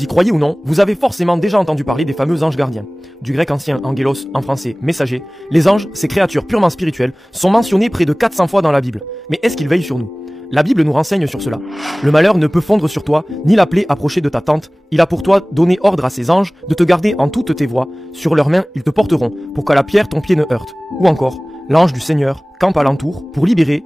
Y croyez ou non, vous avez forcément déjà entendu parler des fameux anges gardiens. Du grec ancien angelos, en français messager, les anges, ces créatures purement spirituelles, sont mentionnés près de 400 fois dans la Bible. Mais est-ce qu'ils veillent sur nous? La Bible nous renseigne sur cela. Le malheur ne peut fondre sur toi, ni la plaie approcher de ta tente. Il a pour toi donné ordre à ses anges de te garder en toutes tes voies. Sur leurs mains, ils te porteront, pour qu'à la pierre ton pied ne heurte. Ou encore, l'ange du Seigneur campe alentour pour libérer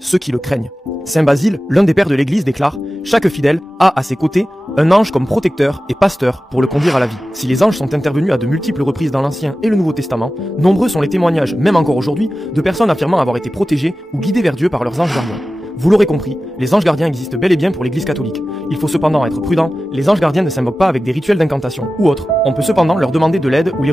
ceux qui le craignent. Saint Basile, l'un des pères de l'Église, déclare Chaque fidèle a à ses côtés un ange comme protecteur et pasteur pour le conduire à la vie. Si les anges sont intervenus à de multiples reprises dans l'Ancien et le Nouveau Testament, nombreux sont les témoignages, même encore aujourd'hui, de personnes affirmant avoir été protégées ou guidées vers Dieu par leurs anges gardiens. Vous l'aurez compris, les anges gardiens existent bel et bien pour l'Église catholique. Il faut cependant être prudent, les anges gardiens ne s'invoquent pas avec des rituels d'incantation ou autres. On peut cependant leur demander de l'aide ou les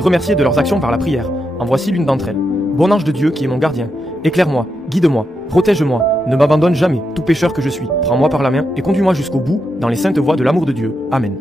remercier de leurs actions par la prière. En voici l'une d'entre elles. Bon ange de Dieu qui est mon gardien, éclaire-moi, guide-moi, protège-moi, ne m'abandonne jamais, tout pécheur que je suis. Prends-moi par la main et conduis-moi jusqu'au bout dans les saintes voies de l'amour de Dieu. Amen.